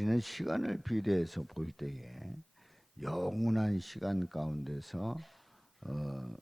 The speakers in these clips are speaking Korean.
우리는 시간을 비례해서 볼 때에 영원한 시간 가운데서 어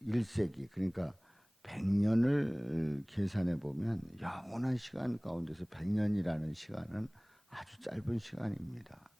1세기 그러니까 100년을 계산해 보면 영원한 시간 가운데서 100년이라는 시간은 아주 짧은 시간입니다.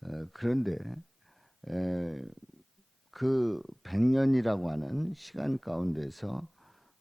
어, 그런데 에, 그 100년이라고 하는 시간 가운데서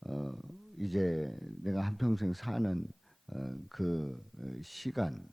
어, 이제 내가 한평생 사는 어, 그 시간,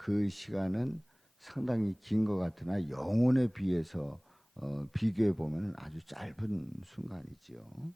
그 시간은 상당히 긴 것 같으나 영혼에 비해서 어, 비교해 보면 아주 짧은 순간이지요.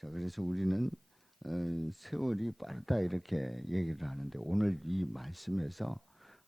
자, 그래서 우리는 어, 세월이 빠르다 이렇게 얘기를 하는데 오늘 이 말씀에서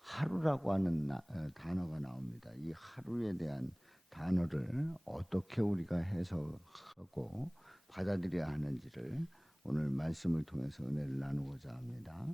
하루라고 하는 나- 어, 단어가 나옵니다. 이 하루에 대한 단어를 어떻게 우리가 해석하고 받아들여야 하는지를 오늘 말씀을 통해서 은혜를 나누고자 합니다.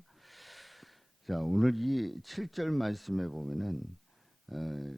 자, 오늘 이 7절 말씀에 보면은 어,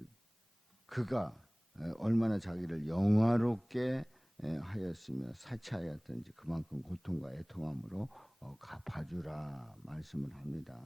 그가 어, 얼마나 자기를 영화롭게 에, 하였으며 사치하였든지 그만큼 고통과 애통함으로 어, 갚아주라 말씀을 합니다.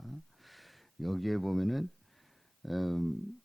여기에 보면은 음,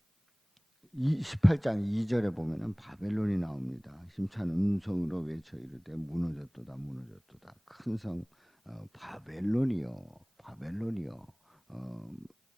28장 2절에 보면은 바벨론이 나옵니다. 힘찬 음성으로 외쳐 이르되 무너졌도다 무너졌도다 큰성 어, 바벨론이요 바벨론이요 어,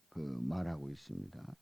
그 말하고 있습니다.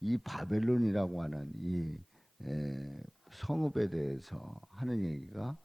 이 바벨론이라고 하는 이 에, 성읍에 대해서 하는 얘기가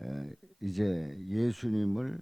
에, 이제 예수님을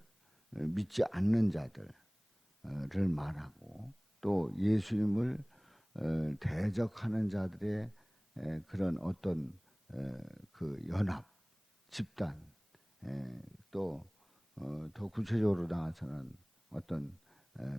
믿지 않는 자들을 말하고 또 예수님을 어, 대적하는 자들의 에, 그런 어떤 에, 그 연합 집단 에, 또더 어, 구체적으로 나와서는 어떤 에,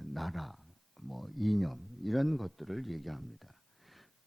나라 뭐 이념 이런 것들을 얘기합니다.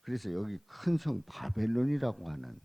그래서 여기 큰 성 바벨론이라고 하는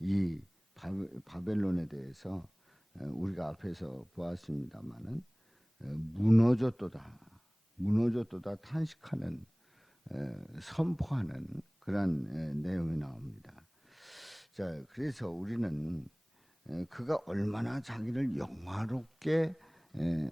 이 바- 바벨론에 대해서 에, 우리가 앞에서 보았습니다마는 무너졌도다 무너졌도다 탄식하는 에, 선포하는 그런 에, 내용이 나옵니다. 자, 그래서 우리는 에, 그가 얼마나 자기를 영화롭게 에,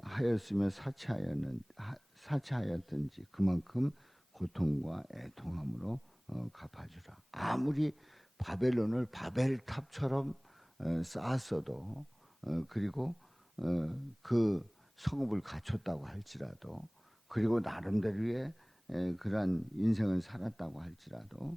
하였으며 사치하였는 하- 사치하였든지 그만큼 고통과 애통함으로 어, 갚아주라. 아무리 바벨론을 바벨탑처럼 어, 쌓았어도 어, 그리고 어, 그 성읍을 갖췄다고 할지라도 그리고 나름대로의 에, 그러한 인생을 살았다고 할지라도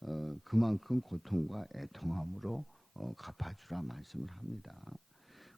어, 그만큼 고통과 애통함으로 어, 갚아주라 말씀을 합니다.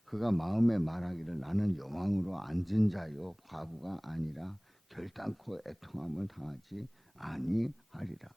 그가 마음에 말하기를 나는 영왕으로 앉은 자요 과부가 아니라 결단코 애통함을 당하지 아니하리라.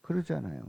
그러잖아요.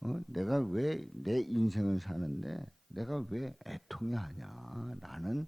어? 내가 왜 내 인생을 사는데 내가 왜 애통해 하냐? 나는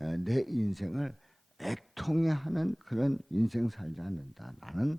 에, 내 인생을 애통해 하는 그런 인생 살지 않는다. 나는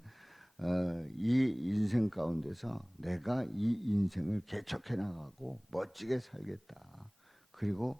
어, 이 인생 가운데서 내가 이 인생을 개척해 나가고 멋지게 살겠다. 그리고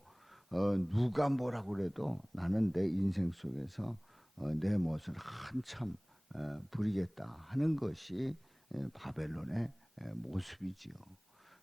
어, 누가 뭐라고 그래도 나는 내 인생 속에서 어, 내 멋을 한참 어, 부리겠다 하는 것이 에, 바벨론의 에, 모습이지요.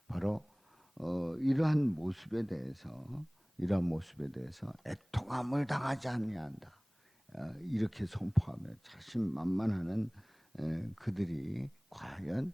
바로 어, 이러한 모습에 대해서 이러한 모습에 대해서 애통함을 당하지 아니한다. 어, 이렇게 선포하며 자신 만만하는 에, 그들이 과연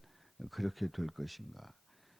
그렇게 될 것인가?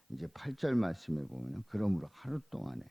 이제 8절 말씀에 보면 그러므로 하루 동안에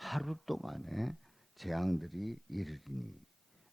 하루 동안에 재앙들이 이르리니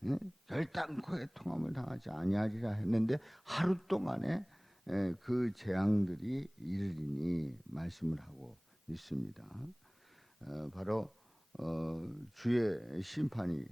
응? 결단코 애통함을 당하지 아니하리라 했는데 하루 동안에 에, 그 재앙들이 이르리니 말씀을 하고 있습니다. 어, 바로 어, 주의 심판이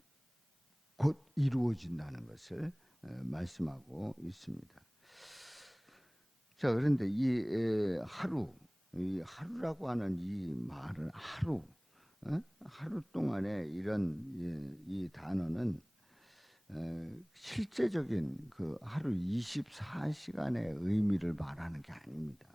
곧 이루어진다는 것을 에, 말씀하고 있습니다. 자 그런데 이 에, 하루 이 하루라고 하는 이 말은 하루 어? 하루 동안에 이런 이, 이 단어는 에, 실제적인 그 하루 24시간의 의미를 말하는 게 아닙니다.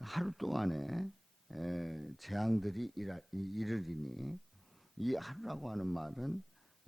하루 동안에 에, 재앙들이 이르리니 이 하루라고 하는 말은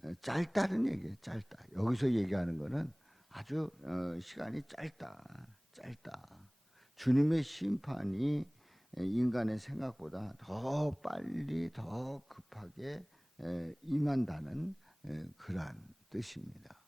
에, 짧다는 얘기예요. 짧다. 여기서 얘기하는 거는 아주 어, 시간이 짧다. 짧다. 주님의 심판이 에, 인간의 생각보다 더 빨리 더 급하게 에, 임한다는 에, 그러한 뜻입니다.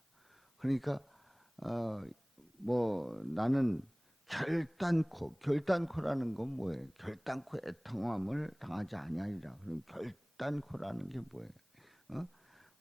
그러니까 어, 뭐 나는 결단코 결단코라는 건 뭐예요? 결단코 애통함을 당하지 아니하리라. 그럼 결단코라는 게 뭐예요? 어?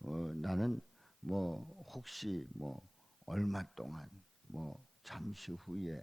어, 나는 뭐 혹시 뭐 얼마 동안 뭐 잠시 후에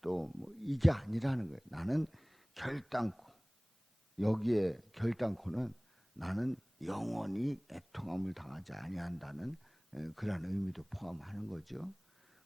또 뭐 이게 아니라는 거예요. 나는 결단코 여기에 결단코는 나는 영원히 애통함을 당하지 아니한다는 에, 그런 의미도 포함하는 거죠.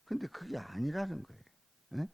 근데 그게 아니라는 거예요. 예?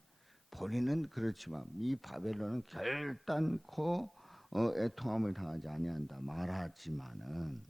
본인은 그렇지만 이 바벨론은 결단코 어, 애통함을 당하지 아니한다 말하지만은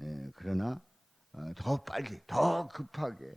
예, 그러나 어, 더 빨리 더 급하게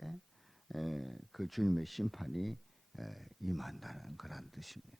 예, 그 주님의 심판이 예, 임한다는 그런 뜻입니다.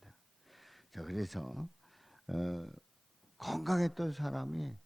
자 그래서 어, 건강했던 사람이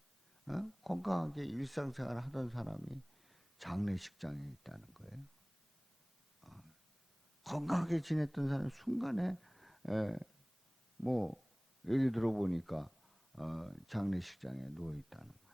어? 건강하게 일상생활 하던 사람이 장례식장에 있다는 거예요. 어, 건강하게 지냈던 사람이 순간에 에, 뭐 얘기 들어 보니까 어, 장례식장에 누워 있다는 거예요.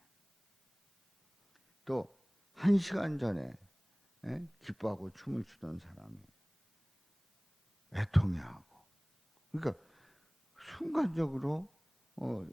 또 한 시간 전에 에? 기뻐하고 춤을 추던 사람이 애통해하고 그러니까 순간적으로 어,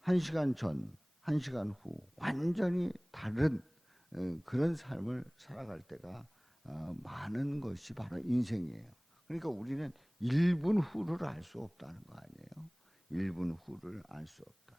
한 시간 전, 한 시간 후 완전히 다른 어, 그런 삶을 살아갈 때가 어, 많은 것이 바로 인생이에요. 그러니까 우리는 1분 후를 알 수 없다는 거 아니에요. 1분 후를 알 수 없다.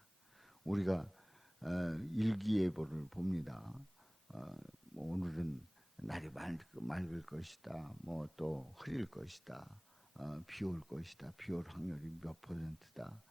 우리가 어, 일기예보를 봅니다. 어, 뭐 오늘은 날이 맑, 맑을 것이다. 뭐 또 흐릴 것이다. 어, 비올 것이다. 비올 확률이 몇 퍼센트다.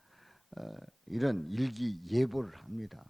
어, 이런 일기 예보를 합니다.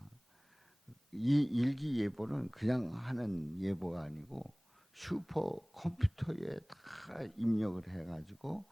이 일기 예보는 그냥 하는 예보가 아니고 슈퍼 컴퓨터에 다 입력을 해가지고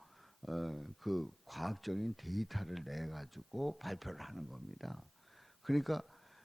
어, 그 과학적인 데이터를 내 가지고 발표를 하는 겁니다. 그러니까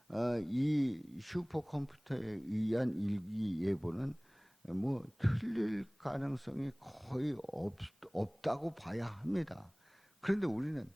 어, 이 슈퍼 컴퓨터에 의한 일기 예보는 뭐 틀릴 가능성이 거의 없, 없다고 봐야 합니다. 그런데 우리는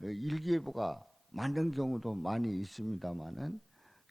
일기예보가 맞는 경우도 많이 있습니다만은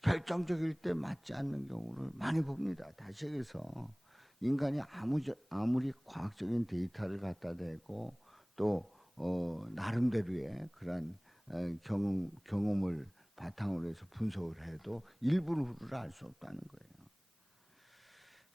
결정적일 때 맞지 않는 경우를 많이 봅니다. 다시 얘기해서 인간이 아무, 아무리 과학적인 데이터를 갖다 대고 또 어, 나름대로의 그런 어, 경험, 경험을 바탕으로 해서 분석을 해도 1분 후를 알 수 없다는 거예요.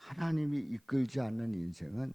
하나님이 이끌지 않는 인생은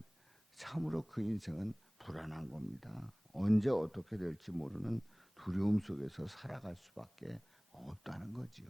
참으로 그 인생은 불안한 겁니다. 언제 어떻게 될지 모르는 두려움 속에서 살아갈 수밖에 없다는 거지요.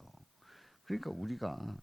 그러니까 우리가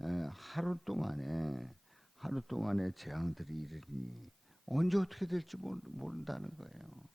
에, 하루 동안에 하루 동안에 재앙들이 이르니 언제 어떻게 될지 모른다는 거예요.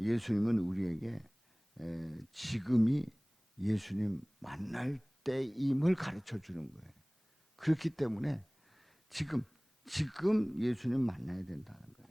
예수님은 우리에게 에, 지금이 예수님 만날 때임을 가르쳐 주는 거예요. 그렇기 때문에 지금 지금 예수님 만나야 된다는 거예요.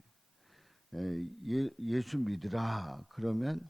에, 예, 예수 믿으라 그러면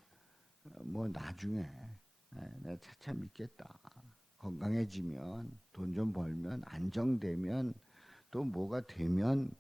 뭐 나중에 에, 내가 차차 믿겠다. 건강해지면 돈 좀 벌면 안정되면 또 뭐가 되면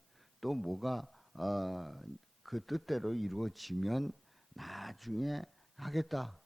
또 뭐가 어, 그 뜻대로 이루어지면 나중에 하겠다.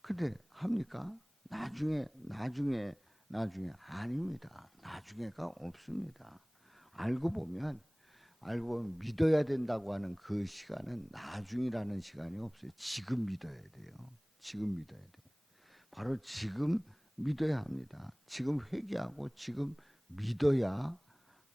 근데 합니까? 나중에 나중에 나중에 아닙니다. 나중에가 없습니다. 알고 보면 알고 보면 믿어야 된다고 하는 그 시간은 나중이라는 시간이 없어요. 지금 믿어야 돼요. 지금 믿어야 돼요. 바로 지금 믿어야 합니다. 지금 회개하고 지금 믿어야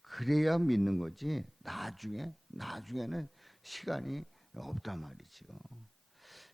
그래야 믿는 거지. 나중에 나중에는 시간이 없단 말이죠.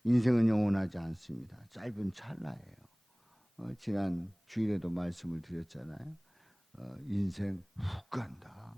인생은 영원하지 않습니다. 짧은 찰나예요. 어, 지난 주일에도 말씀을 드렸잖아요. 어, 인생 훅 간다.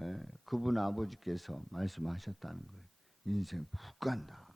예, 그분 아버지께서 말씀하셨다는 거예요. 인생 훅 간다.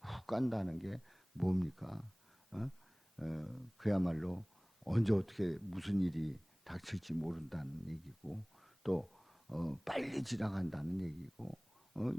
훅 간다는 게 뭡니까? 어? 어, 그야말로 언제 어떻게 무슨 일이 닥칠지 모른다는 얘기고 또 어, 빨리 지나간다는 얘기고 어,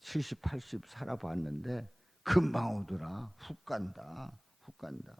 70, 80 살아봤는데 금방 오더라. 훅 간다. 훅 간다.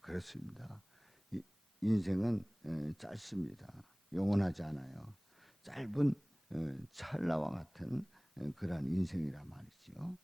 그렇습니다. 이, 인생은 에, 짧습니다. 영원하지 않아요. 짧은 에, 찰나와 같은 에, 그러한 인생이란 말이죠.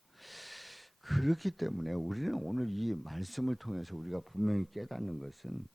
그렇기 때문에 우리는 오늘 이 말씀을 통해서 우리가 분명히 깨닫는 것은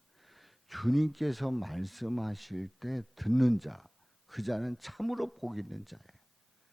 주님께서 말씀하실 때 듣는 자, 그 자는 참으로 복 있는 자예요.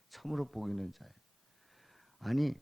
참으로 복 있는 자예요. 아니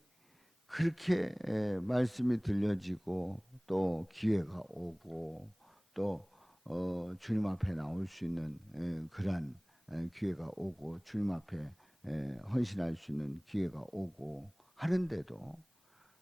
그렇게 에, 말씀이 들려지고 또 기회가 오고 또 어, 주님 앞에 나올 수 있는 에, 그러한 에, 기회가 오고 주님 앞에 에, 헌신할 수 있는 기회가 오고 하는데도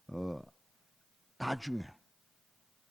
어, 나중에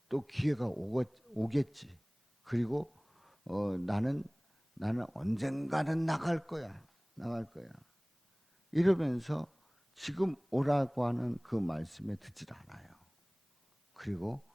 또 기회가 오겠, 오겠지. 그리고 어, 나는 나는 언젠가는 나갈 거야. 나갈 거야. 이러면서 지금 오라고 하는 그 말씀에 듣질 않아요. 그리고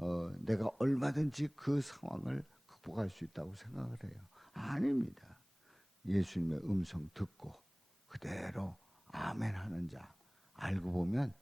어, 내가 얼마든지 그 상황을 극복할 수 있다고 생각을 해요. 아닙니다. 예수님의 음성 듣고 그대로 아멘 하는 자 알고 보면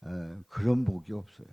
어, 그런 복이 없어요.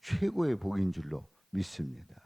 최고의 복인 줄로 믿습니다.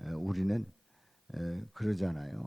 에, 우리는 에, 그러잖아요.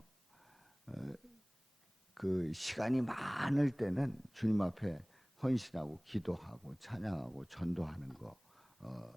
어, 그 시간이 많을 때는 주님 앞에 헌신하고 기도하고 찬양하고 전도하는 거 어,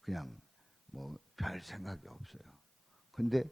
그냥 뭐 별 생각이 없어요. 근데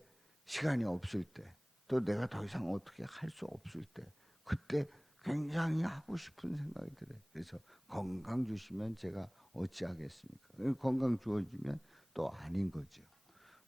시간이 없을 때 또 내가 더 이상 어떻게 할 수 없을 때 그때 굉장히 하고 싶은 생각이 들어요. 그래서 건강 주시면 제가 어찌하겠습니까? 건강 주어지면 또 아닌 거죠.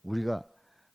우리가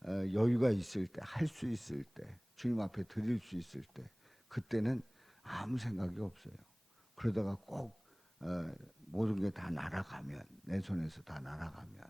어, 여유가 있을 때, 할 수 있을 때, 주님 앞에 드릴 수 있을 때, 그때는 아무 생각이 없어요. 그러다가 꼭 어, 모든 게 다 날아가면, 내 손에서 다 날아가면,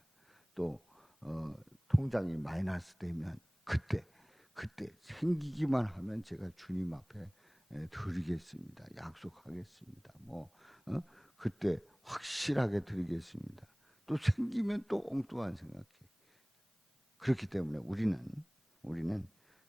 또 어, 통장이 마이너스 되면 그때, 그때 생기기만 하면 제가 주님 앞에 에, 드리겠습니다. 약속하겠습니다. 뭐 어? 그때 확실하게 드리겠습니다. 또 생기면 또 엉뚱한 생각해. 그렇기 때문에 우리는 우리는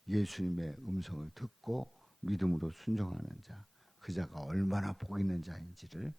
예수님의 음성을 듣고 믿음으로 순종하는 자, 그 자가 얼마나 복 있는 자인지를 에,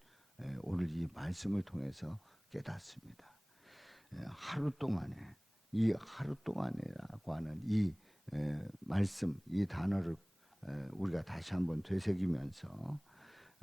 오늘 이 말씀을 통해서 깨닫습니다. 에, 하루 동안에 이 하루 동안이라고 하는 이 에, 말씀, 이 단어를 에, 우리가 다시 한번 되새기면서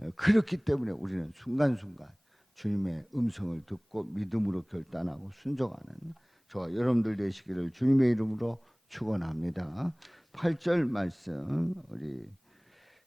에, 그렇기 때문에 우리는 순간순간 주님의 음성을 듣고 믿음으로 결단하고 순종하는 저와 여러분들 되시기를 주님의 이름으로 축원합니다. 8절 말씀 우리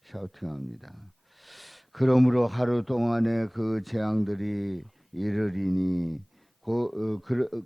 샤우팅합니다. 그러므로 하루 동안에 그 재앙들이 이르리니 그, 어, 그,